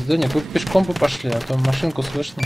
Сдоник, вы пешком бы пошли, а то машинку слышно.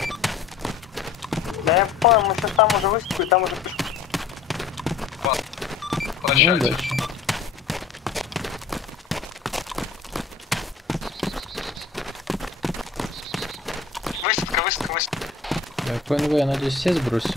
Да я понял, мы сейчас там уже выступили, там уже пешком. Ну, Прощайте. удачи. Высадка, высадка, высадка. Я ПНВ, я надеюсь, все сбросили.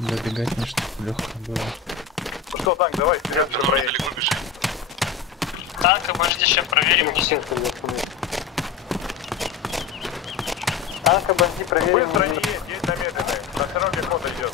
Добегать не что легко было. Ну что, танк, давай вперед, бежишь. Так, обожди, сейчас проверим. Танк, обожди, проверим. Быстро не едь, едь замедленный. На втором пехота идет.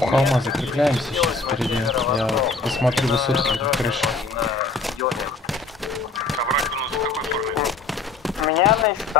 У холма закрепляемся сейчас впереди. Я посмотрю высотки крыши.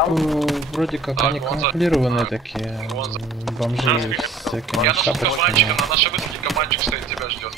Ну, Вроде как они камуфлированные такие, бомжи с всякими Я нашел шапочками. кабанчика, на нашей высадке кабанчик стоит, тебя ждет.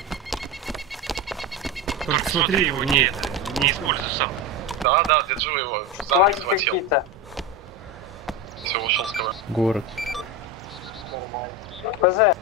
Только смотри, его не это, не используй сам. Да, да, держу его. Флаги какие-то. Все, ушел с КВ. Город. ПЗ,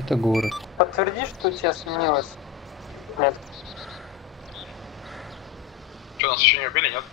Это город. подтверди, что у тебя сменилось. Нет. Что, нас еще не убили, нет?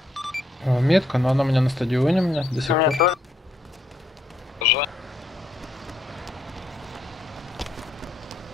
А, Метка, но она у меня на стадионе у меня до сих пор. тоже. Уже.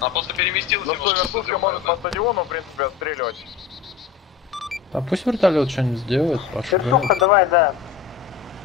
А просто переместился Ну что, вертушка стадион, может да. по стадиону, в принципе, отстреливать. А пусть вертолет что-нибудь сделает, пошугает. Вертуха, давай, да.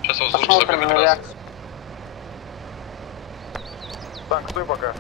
Сейчас воздушный Посмотрим на реакцию. Танк, стой пока.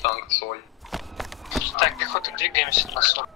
Танк свой. Так, пехота, двигаемся на сон.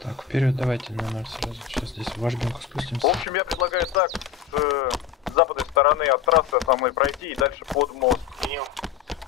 Так, вперед давайте на ноль сразу. Сейчас здесь в Вашбинку В спустимся. общем, я предлагаю так, с э, западной стороны от трассы основной пройти и дальше под мост.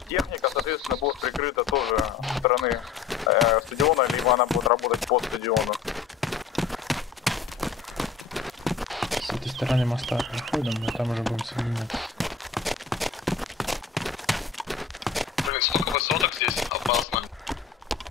Техника, соответственно, будет прикрыта тоже со стороны э, стадиона, либо она будет работать по стадиону. С этой стороны моста проходим, мы там уже будем соединяться. Блин, сколько высоток здесь? Опасно.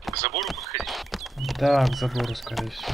К забору подходить? Да, к забору, скорее всего.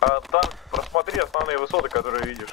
А танк, просмотри основные высоты, которые видишь.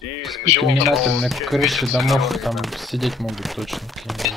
И Блин, там на крыше домов там сидеть могут точно какие-нибудь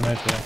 Ветер,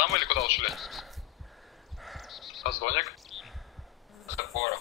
там или куда ушли? Созвоник? Забора.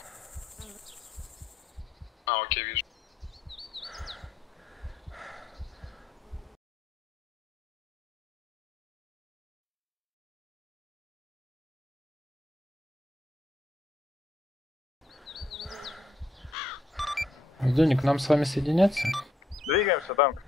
А, окей, вижу. Доник, нам с вами соединяться? двигаемся, танк.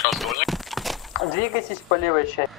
Созвоник? Двигайтесь по левой части.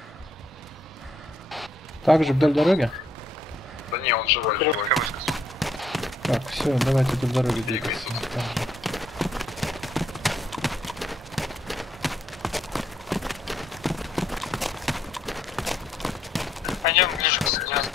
Также вдоль дороги? Да не, он живой, живой. Так, все, давайте вдоль дороги двигаться. Пойдем ближе к стадиону.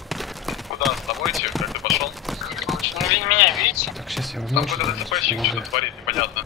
Куда? С тобой идти? Как ты пошел? Ну, меня видите? Так, сейчас я Там узнаю, какой-то ДЦПщик что-то творит, непонятно.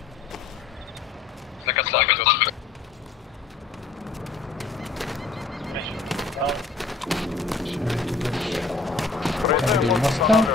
На косах идет. Моста.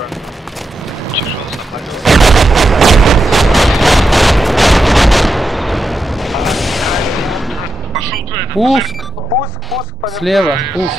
Пуск! Пуск, пуск, поверх. Слева, пуск!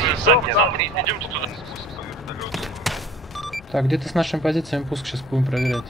Так, где-то с нашими позициями пуск сейчас будем проверять.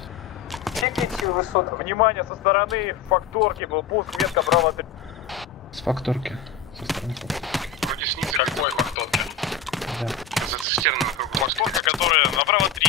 Чекайте высотку. Внимание, со стороны факторки был пуск, метка 3. С факторки. Со стороны факторки. Вроде снизу. Фактотки? Да. За цистерной кругом. Факторка, которая направо 3,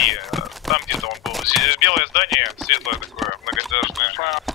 там где-то он был. Белое здание, светлое такое, многоэтажное.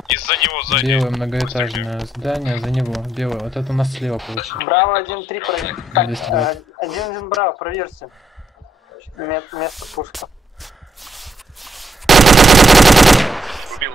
Из-за него сзади. Белое многоэтажное здание, за него. Белое. Вот это у нас слева получилось. Браво 1-3, проверь. Так, 220. 1-1, браво, проверьте. Мет- Место пуска. Убил.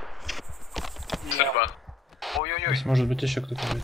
Стрельба. Ой-ой-ой. может быть, еще кто-то будет.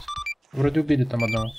Вроде убили там одного.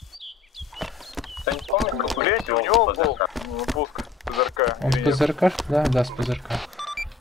У него был ну, пуск ПЗРК. Он с? ПЗРК? Да, да, с ПЗРК.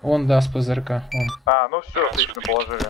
Он, да, с ПЗРК. Он. А, ну все, отлично положили.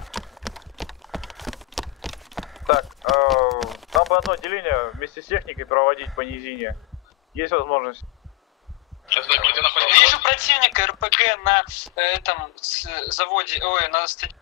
Так, э, нам бы одно отделение вместе с техникой проводить по низине. Есть возможность. Сейчас дай, где находится? Вижу противника РПГ на э, этом с- заводе, ой, на стадионе.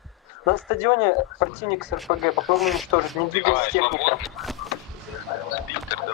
На стадионе противник с РПГ. Попробуем уничтожить. Не двигайся техника. Спитер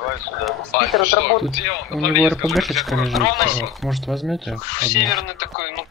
А, что, отработал. где он? У него РПГшечка лежит. Э, Может возьмете? Северный такой, ну,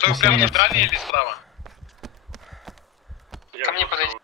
Ты прям нейтральнее или справа? ко мне подойди.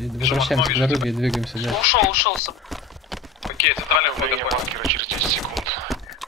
И Возвращаемся к дороге и двигаемся дальше. Ушел, ушел. Окей, центральный вход маркера через 10 секунд.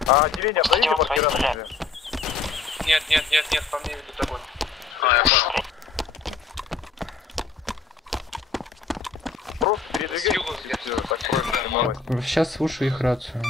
А отделение отдадите маркера? Нет, нет, нет, нет, по мне ведут огонь. А, я понял. Просто передвигайтесь, если так проще снимать. Сейчас слушаю их рацию.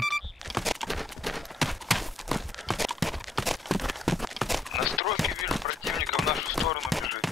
Настройки вижу противника в нашу сторону бежит.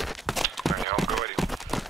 А, я вам говорил.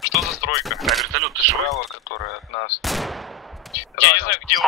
Что за стройка? А вертолет ты живой? которая от нас. Я не знаю, где вы.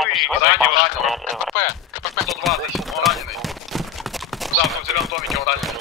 КПП, КПП 120, он раненый. Да, в том зеленом домике он раненый.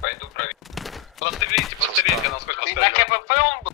Пойду проверю. Прострелите, прострелите, насколько На стрелял. КПП он был?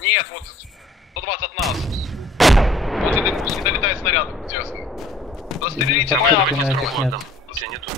Нет, вот 120 от нас. Вот это не долетает снаряд, интересно. Раненого на этих нет. Тебя нету.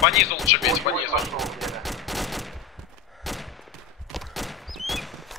По низу лучше бейте, по низу.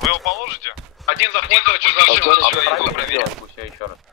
Вы его положите? Один заходит, через зажим.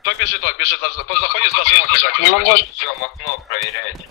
Кто бежит, тот бежит, заж- кто заходит с зажимом бежать. Не могу. Все, окно проверяйте.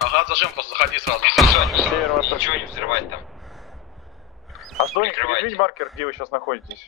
Ага, зажим, просто заходи сразу. Ничего не взрывать там. А передвинь маркер, где вы сейчас находитесь.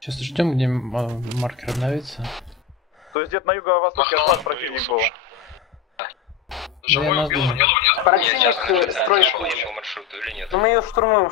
Сейчас ждем, где а, маркер обновится. То есть где-то на юго-востоке от вас противник был. Живой Я убил, нет? Противник э, строит. Ну мы ее штурмуем.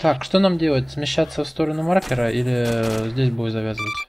Так, что нам делать? Смещаться в сторону маркера или э, здесь бой завязывать?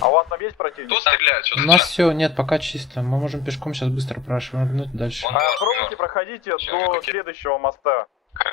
А у вас там есть противник? Кто стреляет У нас все, нет, пока чисто. Мы можем пешком сейчас быстро прошмыгнуть дальше. А пробуйте, проходите до следующего моста.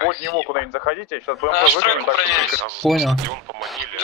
Под него куда-нибудь заходите, сейчас БМП Настройку выгоним, так проверить. что- Понял.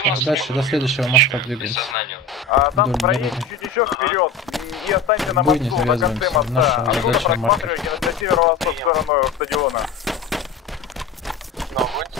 Так, дальше до следующего моста двигаемся. А там дороги. чуть еще вперед и останьтесь на мосту, на конце моста. Задача просматривайте на северо-восток сторону стадиона.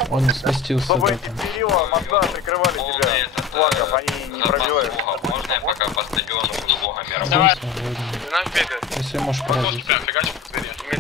Он сместился Чтобы в эти этом. перила моста прикрывали Полный тебя. э, они не пробивают. Можно я пока по стадиону буду работать? Давай. Свободно. Нам бегает. Если можешь поразить.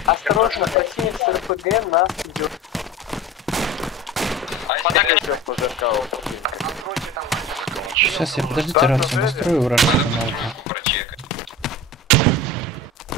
Осторожно, противник с РПГ нас идет. Сейчас я, подождите, рацию настрою вражескую молоту. Прочекать.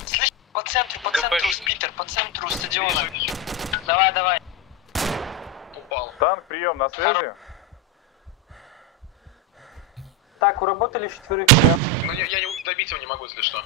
Слышь, по центру, по центру, Спитер, по центру стадиона. Давай, давай. Танк, прием, на связи? Так, уработали четверых. Ну я, я не добить его не могу, если что.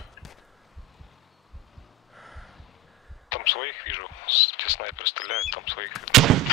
Там своих вижу. С- Где снайпер стреляет, там своих видно.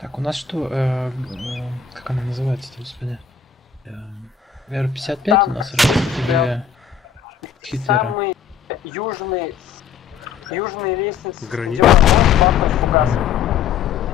Так, у нас что, э, э, как она называется, господи? Э, Р-55 у нас раз, или хитера? Самый южный, южный лестница. Может, папа фугас.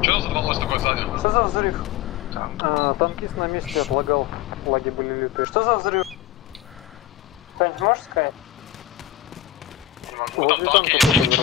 Что взорвалось такое сзади? Что за взрыв? А, танкист на месте отлагал. Лаги были лютые. Что за взрыв? Кто-нибудь можешь сказать? Не могу. Ну, Там Возле танки танка есть.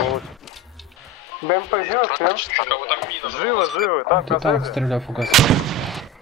БМП живы, прям? Там Живы, живы, танк Ты на танк связи? стреляй фугас.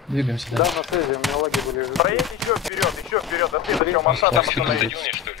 Двигаемся Да, дальше. на связи, у меня лаги были. Проедь еще вперед, еще вперед, до следующего моста, там Так, остановитесь. Стадионе, что ли?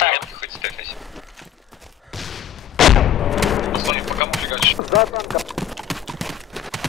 Так, Хоть ставь на себя. Посмотри, по кому фигачишь. За танком.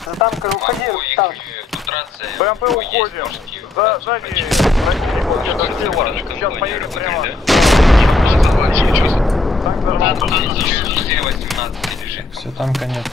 За танком уходи, танк. э, Тут рация. БМП уходим. За, сзади Сейчас поедем прямо. да? Танк взорвался. Тут 418 лежит. Все, танка нет.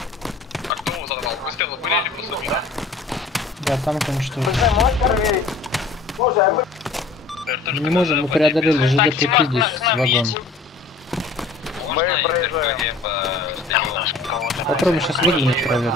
А кто его взорвал? Выстрелы были или просто мина? Да, танк уничтожен. БЗ, можешь проверить? Мы не можем, мы преодолели так, ЖД-3 Тимак, здесь на- на вагон. видео. Можно из проезжаем. Попробуем сейчас выглянуть, входы.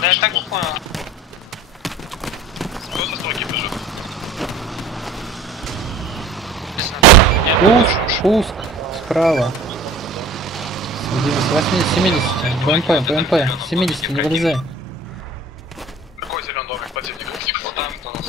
Да я так понял. Кто со стойки бежит? Пуск, пуск, справа. С 80, 70, БМП, БМП, 70, не вылезай. Какой зеленый домик противника?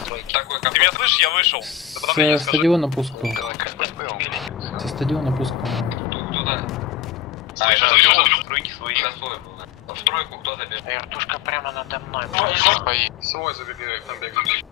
Такой, как Ты меня слышишь? Я вышел. С стадиона пуск был. Со стадиона пуск, по-моему. туда. Слышишь, это слышишь? Стройки свои. На свой был. В стройку кто забежал? Вертушка прямо надо мной. Свой забегай, там бегает.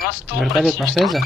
На стул Вертолет на связи?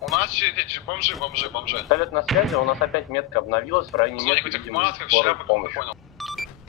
У нас эти бомжи, бомжи, бомжи. Вертолет на связи, у нас опять метка обновилась в районе Соник, метки, видим маска, скорую шляпа, как ты помощь. понял.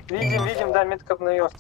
Видим, видим, да, метка обновилась.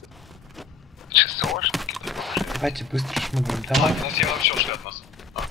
ЧСОшники. Давайте быстро шмыгаем. Давай. У нас я вообще ушли от нас. А.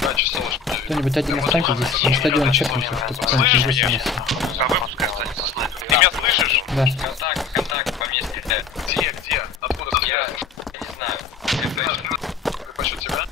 Да, часовочка. Кто-нибудь один останьте здесь, на стадион чекните, тут кто-нибудь Слышишь здесь у меня? нас. А выпускай останется снайпер. Ты меня слышишь? Да. Контакт, контакт, по мне стреляет. Где, где? Откуда Я, стреляют? я не знаю. Я Как насчет тебя?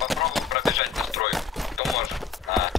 попробовал пробежать на стройку. Кто может? А,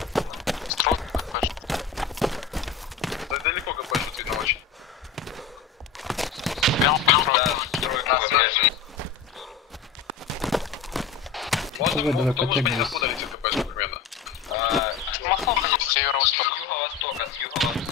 Да далеко ГП что видно очень. да, стройку пробежать. Можно, Давай, подтягивайся. откуда летит ГП примерно? А, Маховка. с юго-востока, с юго-востока.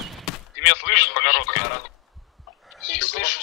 Ты меня слышишь, Богородский? Слышу.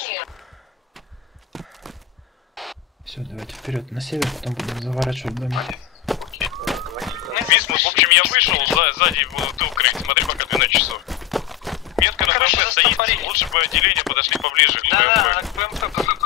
Все, давайте вперед на север, потом будем заворачивать домик. Висмут, в общем, я вышел, за, сзади буду тыл крыть, смотри, пока 12 часов. Метка на Короче, БМП стоит, лучше бы отделение подошли поближе к Да, БМП. да, к БМП.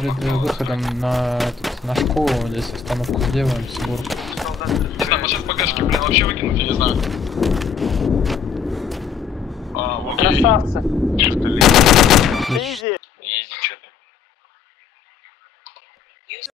Перед э, выходом на, этот, на школу здесь остановку сделаем, сборку. Не знаю, может ПГшки, блин, вообще выкинуть, я не знаю. А, окей. Красавцы. Отлично.